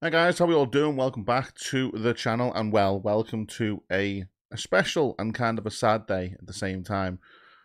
Hi guys, how are we all doing? Welcome back to the channel and well, welcome to a, a special and kind of a sad day at the same time.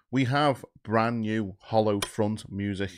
We have brand new Hollow Front music.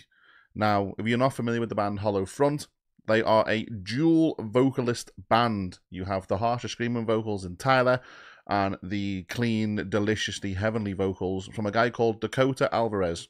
Now, if you're not familiar with the band Hollow Front, they are a dual vocalist band. You have the harsher screaming vocals in Tyler and the clean, deliciously heavenly vocals from a guy called Dakota Alvarez.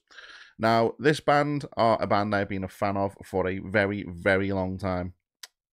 Now, this band are a band I've been a fan of for a very, very long time.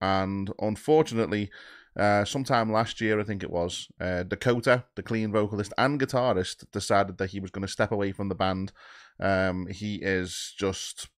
And unfortunately, uh, sometime last year, I think it was, uh, Dakota, the clean vocalist and guitarist, decided that he was going to step away from the band. Um, he is just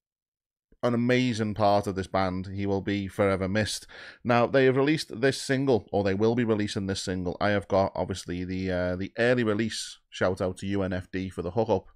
an amazing part of this band. He will be forever missed. Now they have released this single, or they will be releasing this single. I have got obviously the uh, the early release. Shout out to UNFD for the hookup.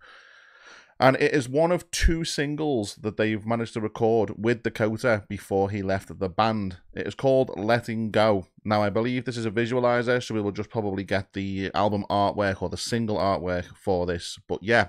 And it is one of two singles that they've managed to record with Dakota before he left the band. It is called Letting Go. Now, I believe this is a visualizer, so we will just probably get the album artwork or the single artwork for this. But yeah,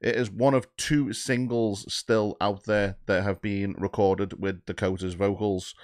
it is one of two singles still out there that have been recorded with Dakota's vocals.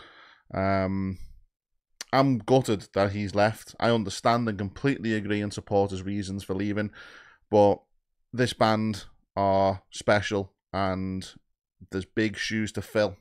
Um, I'm gutted that he's left. I understand and completely agree and support his reasons for leaving, but this band are special and there's big shoes to fill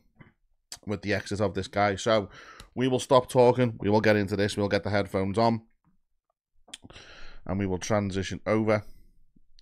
with the exit of this guy. So we will stop talking. We will get into this. We'll get the headphones on and we will transition over.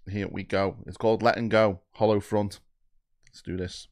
Here we go. It's called Letting Go, Hollow Front. Let's do this.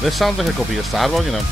This sounds like it could be a sad one, you know.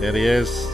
There he is.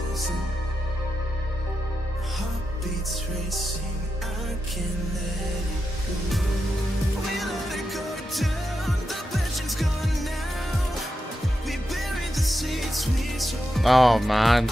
Oh man.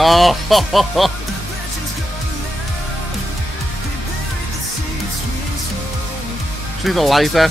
No! See the lighter?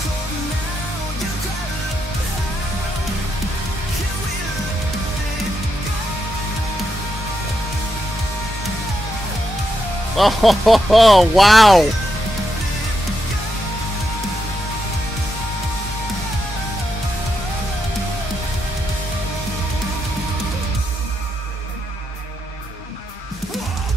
Oh, wow!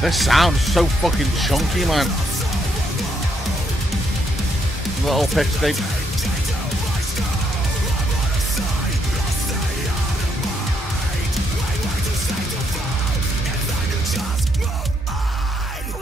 This sounds so fucking chunky, man. Little pick scrape.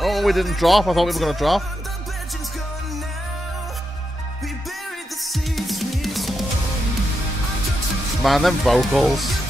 Oh, we didn't drop. I thought we were going to drop. Man, them vocals.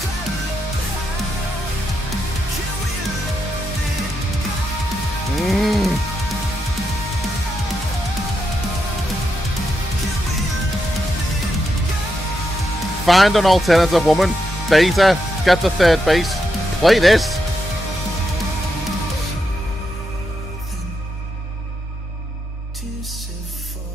Find an alternative woman. Beta, get the third base. Play this.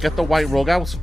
Get the white rug out.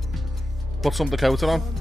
Put some Dakota on.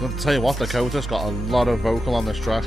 I'll tell you what, Dakota's got a lot of vocal on this track.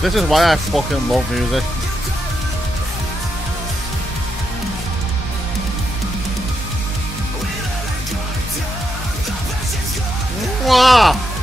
This is why I fucking love music. Wow!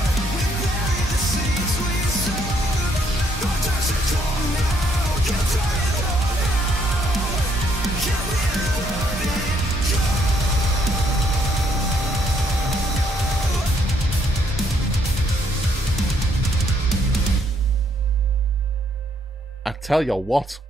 Tell you what.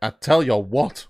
I tell you what.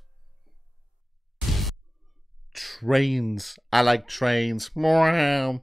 Trains. I like trains. I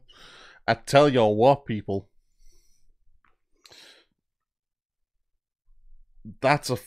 tell you what, people. That's a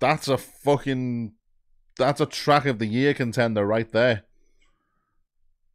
that's a fucking that's a track of the year contender right there.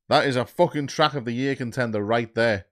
That is a fucking track of the year contender right there.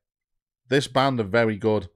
This band are very good.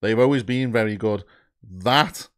They've always been very good. That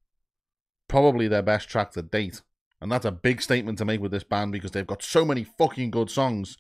probably their best track to date. And that's a big statement to make with this band because they've got so many fucking good songs.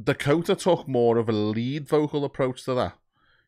Dakota took more of a lead vocal approach to that.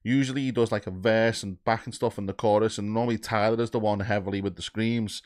Usually he does like a verse and back and stuff in the chorus, and normally Tyler is the one heavily with the screams.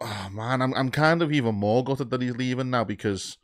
Oh man, I'm I'm kind of even more gutted that he's leaving now because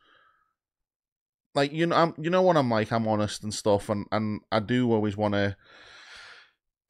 like you know I'm you know what I'm like, I'm honest and stuff and, and I do always wanna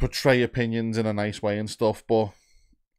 portray opinions in a nice way and stuff, but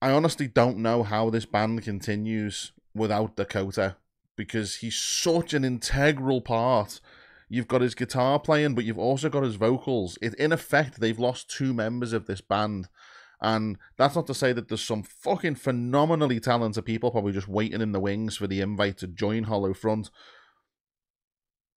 I honestly don't know how this band continues without Dakota because he's such an integral part. You've got his guitar playing, but you've also got his vocals. It, in effect, they've lost two members of this band. And that's not to say that there's some fucking phenomenally talented people probably just waiting in the wings for the invite to join Hollow Front.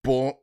But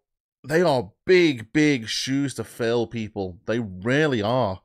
they are big, big shoes to fill, people. They really are.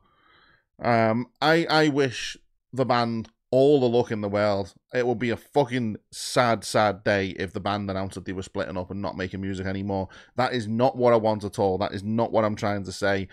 Um, I I wish the band all the luck in the world. It would be a fucking sad, sad day if the band announced that they were splitting up and not making music anymore. That is not what I want at all. That is not what I'm trying to say.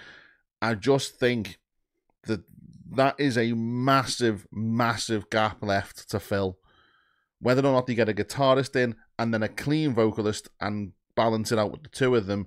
I just think that that is a massive, massive gap left to fill. Whether or not they get a guitarist in and then a clean vocalist and balance it out with the two of them,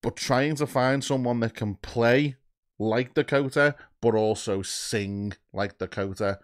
but trying to find someone that can play like Dakota, but also sing like Dakota.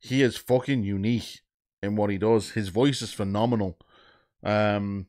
He is fucking unique in what he does. His voice is phenomenal. Um,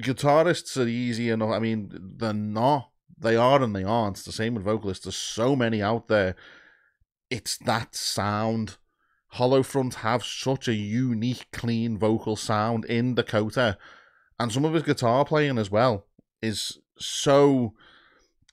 guitarists are easy enough. I mean, they're not. They are and they aren't. It's the same with vocalists. There's so many out there. It's that sound. Hollow Front have such a unique, clean vocal sound in Dakota. And some of his guitar playing as well is so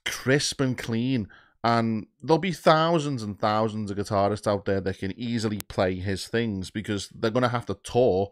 crisp and clean and there'll be thousands and thousands of guitarists out there that can easily play his things because they're going to have to tour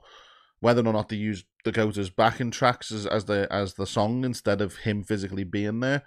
whether or not they use Dakota's backing tracks as, as the as the song instead of him physically being there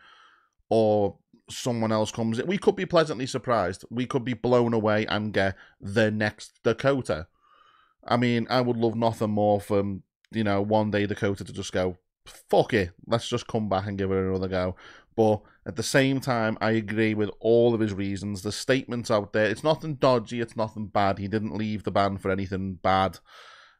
or someone else comes in. We could be pleasantly surprised. We could be blown away and get the next Dakota. I mean, I would love nothing more from, you know, one day Dakota to just go, fuck it, let's just come back and give it another go. But at the same time, I agree with all of his reasons. The statements out there, it's nothing dodgy, it's nothing bad. He didn't leave the band for anything bad.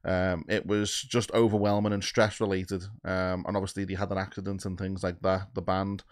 Um, it was just overwhelming and stress related. Um, and obviously, they had an accident and things like that, the band.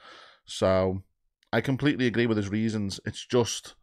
So I completely agree with his reasons. It's just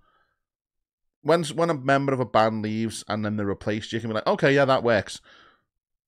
when when a member of a band leaves and then they're replaced, you can be like, okay, yeah, that works.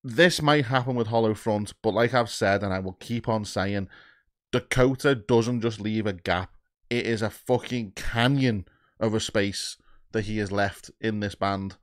This might happen with Hollow Front, but like I've said, and I will keep on saying, Dakota doesn't just leave a gap. It is a fucking canyon of a space that he has left in this band.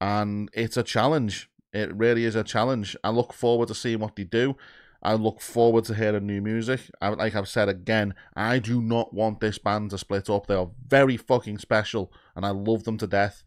And it's a challenge. It really is a challenge. I look forward to seeing what they do. I look forward to hearing new music. I, like I've said again, I do not want this band to split up. They are very fucking special, and I love them to death.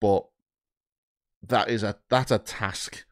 But that is a that's a task.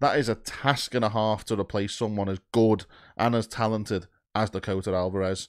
That is a task and a half to replace someone as good and as talented as Dakota Alvarez.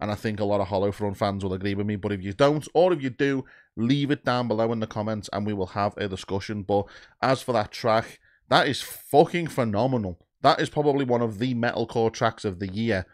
And I think a lot of Hollow Front fans will agree with me. But if you don't, or if you do, leave it down below in the comments and we will have a discussion. But as for that track, that is fucking phenomenal. That is probably one of the metalcore tracks of the year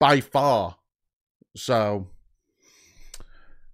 by far. So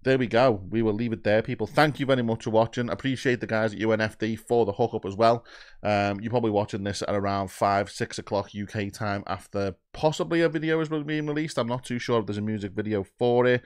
there we go. We will leave it there, people. Thank you very much for watching. Appreciate the guys at UNFD for the hookup as well. Um, you're probably watching this at around 5, 6 o'clock UK time after possibly a video is being released. I'm not too sure if there's a music video for it.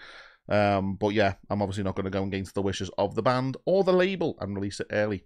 Um, but yeah, I'm obviously not going to go against the wishes of the band or the label and release it early.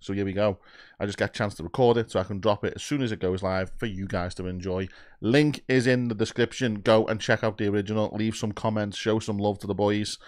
So here we go. I just get a chance to record it so I can drop it as soon as it goes live for you guys to enjoy. Link is in the description. Go and check out the original. Leave some comments. Show some love to the boys.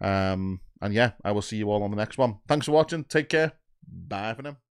Um, and yeah, I will see you all on the next one. Thanks for watching. Take care. Bye for now.